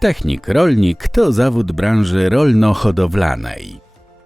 Technik rolnik to zawód branży rolno-hodowlanej.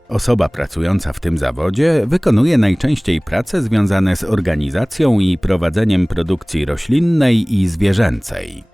Osoba pracująca w tym zawodzie wykonuje najczęściej prace związane z organizacją i prowadzeniem produkcji roślinnej i zwierzęcej.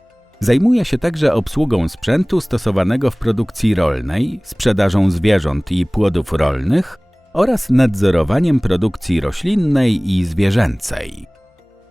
Zajmuje się także obsługą sprzętu stosowanego w produkcji rolnej, sprzedażą zwierząt i płodów rolnych oraz nadzorowaniem produkcji roślinnej i zwierzęcej.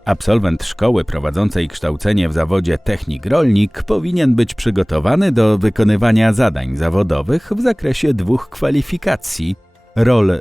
Absolwent szkoły prowadzącej kształcenie w zawodzie technik rolnik powinien być przygotowany do wykonywania zadań zawodowych w zakresie dwóch kwalifikacji: ROL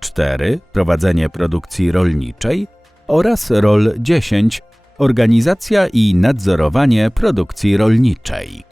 04 prowadzenie produkcji rolniczej oraz ROL 10 organizacja i nadzorowanie produkcji rolniczej.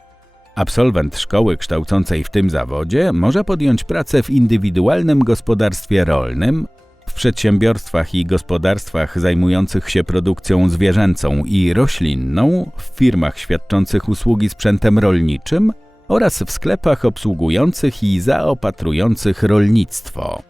Absolwent szkoły kształcącej w tym zawodzie może podjąć pracę w indywidualnym gospodarstwie rolnym, w przedsiębiorstwach i gospodarstwach zajmujących się produkcją zwierzęcą i roślinną, w firmach świadczących usługi sprzętem rolniczym oraz w sklepach obsługujących i zaopatrujących rolnictwo.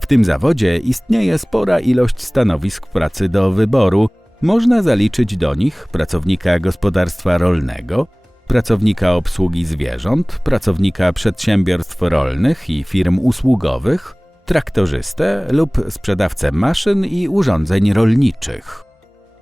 W tym zawodzie istnieje spora ilość stanowisk pracy do wyboru. Można zaliczyć do nich pracownika gospodarstwa rolnego, pracownika obsługi zwierząt, pracownika przedsiębiorstw rolnych i firm usługowych, traktorzystę lub sprzedawcę maszyn i urządzeń rolniczych.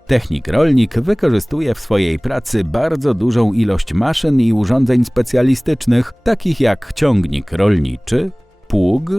Technik rolnik wykorzystuje w swojej pracy bardzo dużą ilość maszyn i urządzeń specjalistycznych, takich jak ciągnik rolniczy, pług,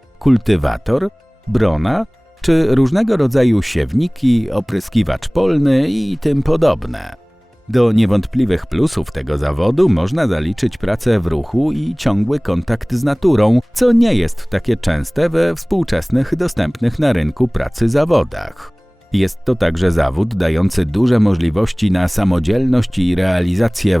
kultywator, brona czy różnego rodzaju siewniki, opryskiwacz polny i tym podobne. Do niewątpliwych plusów tego zawodu można zaliczyć pracę w ruchu i ciągły kontakt z naturą, co nie jest takie częste we współczesnych dostępnych na rynku pracy zawodach. Jest to także zawód dający duże możliwości na samodzielność i realizację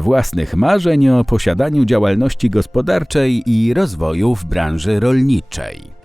własnych marzeń o posiadaniu działalności gospodarczej i rozwoju w branży rolniczej.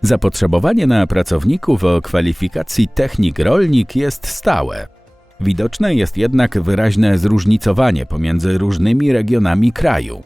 Zapotrzebowanie na pracowników o kwalifikacji technik rolnik jest stałe. Widoczne jest jednak wyraźne zróżnicowanie pomiędzy różnymi regionami kraju.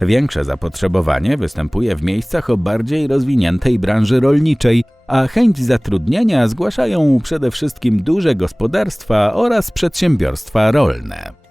Większe zapotrzebowanie występuje w miejscach o bardziej rozwiniętej branży rolniczej, a chęć zatrudnienia zgłaszają przede wszystkim duże gospodarstwa oraz przedsiębiorstwa rolne.